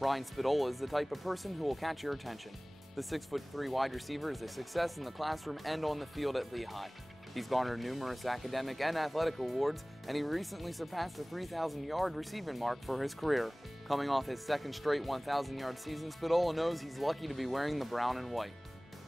Ryan Spadola is the type of person who will catch your attention. The 6'3 wide receiver is a success in the classroom and on the field at Lehigh. He's garnered numerous academic and athletic awards, and he recently surpassed the 3,000 yard receiving mark for his career. Coming off his second straight 1,000 yard season, Spadola knows he's lucky to be wearing the brown and white.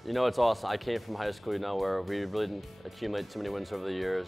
You know, it's awesome. I came from high school, you know, where we really didn't accumulate too many wins over the years,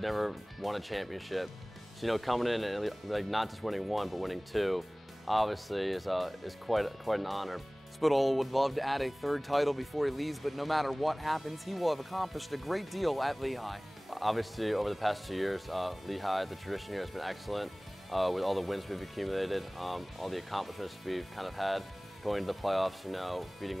never won a championship. So, you know, coming in and like not just winning one, but winning two, obviously is, uh, is quite, quite an honor. Spadola would love to add a third title before he leaves, but no matter what happens, he will have accomplished a great deal at Lehigh. Obviously, over the past two years, uh, Lehigh, the tradition here has been excellent uh, with all the wins we've accumulated, um, all the accomplishments we've kind of had, going to the playoffs, you know, beating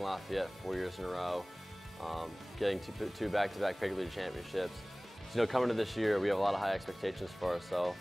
Lafayette four years in a row, um, getting two, two back-to-back Big League championships. So, you know, coming to this year, we have a lot of high expectations for ourselves.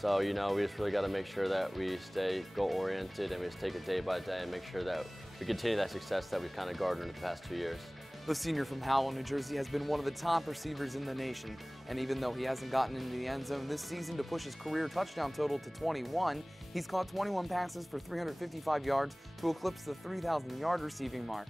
So, you know, we just really got to make sure that we stay goal-oriented and we just take it day by day and make sure that we continue that success that we've kind of garnered in the past two years. The senior from Howell, New Jersey has been one of the top receivers in the nation, and even though he hasn't gotten into the end zone this season to push his career touchdown total to 21, he's caught 21 passes for 355 yards to eclipse the 3,000 yard receiving mark.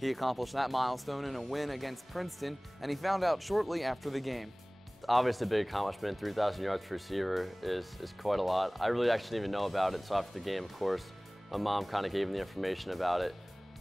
He accomplished that milestone in a win against Princeton, and he found out shortly after the game. Obviously a big accomplishment, 3,000 yards for receiver is, is quite a lot. I really actually didn't even know about it, so after the game, of course, my mom kind of gave me the information about it.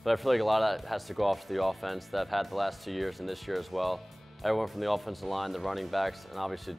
But I feel like a lot of that has to go off to the offense that I've had the last two years and this year as well. Everyone from the offensive line, the running backs, and obviously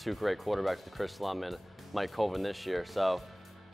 two great quarterbacks, Chris Lum and Mike Colvin this year. So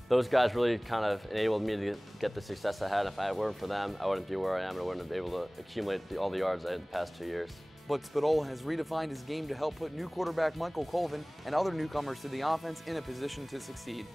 those guys really kind of enabled me to get the success I had. If I weren't for them, I wouldn't be where I am and I wouldn't have been able to accumulate all the yards I had the past two years. But Spadola has redefined his game to help put new quarterback Michael Colvin and other newcomers to the offense in a position to succeed.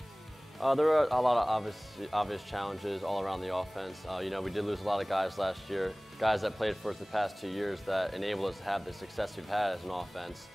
Uh, there are a lot of obvious, obvious challenges all around the offense. Uh, you know, we did lose a lot of guys last year, guys that played for us the past two years that enabled us to have the success we've had as an offense.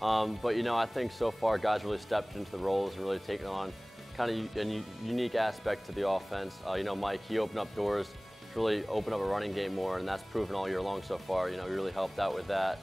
Um, but you know, I think so far guys really stepped into the roles and really taken on kind of a unique aspect to the offense. Uh, you know, Mike, he opened up doors really open up a running game more, and that's proven all year long so far. You know, he really helped out with that.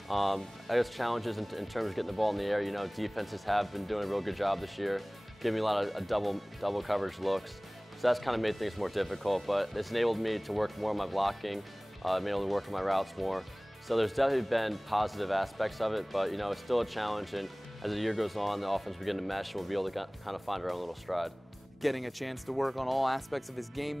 Um, I guess challenges in, in terms of getting the ball in the air. You know, defenses have been doing a real good job this year giving me a lot of double, double coverage looks. So that's kind of made things more difficult, but it's enabled me to work more on my blocking, uh, been able to work on my routes more. So there's definitely been positive aspects of it, but you know, it's still a challenge and as the year goes on, the offense begin to mesh and we'll be able to kind of find our own little stride. Getting a chance to work on all aspects of his game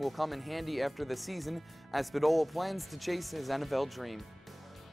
will come in handy after the season as Spadola plans to chase his NFL dream.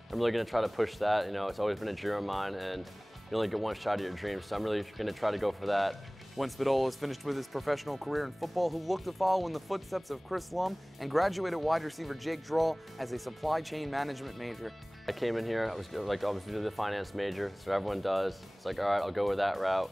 I'm really going to try to push that. You know, it's always been a dream of mine and you only get one shot at your dream, so I'm really going to try to go for that. When Spadola is finished with his professional career in football, he'll look to follow in the footsteps of Chris Lum and graduated wide receiver Jake Drawl as a supply chain management major. I came in here, I was like, I was doing the finance major, so everyone does. It's like, all right, I'll go with that route.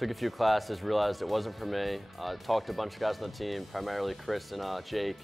Took a few classes, realized it wasn't for me. Uh, talked to a bunch of guys on the team, primarily Chris and uh, Jake.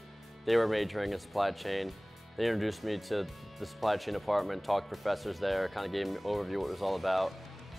They were majoring in supply chain. They introduced me to the supply chain department, talked to professors there, kind of gave me an overview of what it was all about.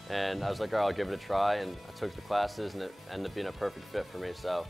And I was like, all right, I'll give it a try. And I took the classes and it ended up being a perfect fit for me. So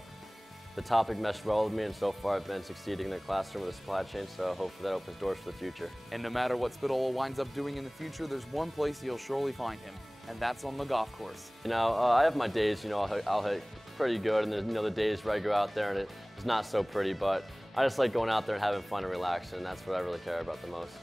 the topic meshed well with me and so far I've been succeeding in the classroom with the supply chain. So hopefully that opens doors for the future. And no matter what Spadola winds up doing in the future, there's one place you'll surely find him. And that's on the golf course. You know, uh, I have my days, you know, I'll hit, I'll hit pretty good. And there's, you know, the days where I go out there and it's not so pretty, but I just like going out there and having fun and relaxing. And that's what I really care about the most.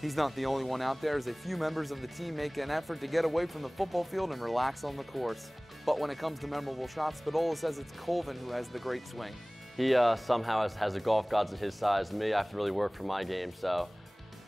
He's not the only one out there as a few members of the team make an effort to get away from the football field and relax on the course. But when it comes to memorable shots, Spadola says it's Colvin who has the great swing. He uh, somehow has, has the golf gods at his size. Me, I have to really work for my game. So,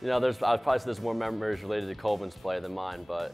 you know, there's I'd probably say there's more memories related to Colvin's play than mine, but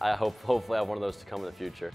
I hope hopefully I have one of those to come in the future.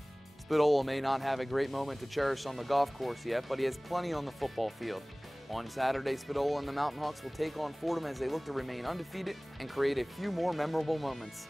Spadola may not have a great moment to cherish on the golf course yet, but he has plenty on the football field. On Saturday, Spadola and the Mountain Hawks will take on Fordham as they look to remain undefeated and create a few more memorable moments.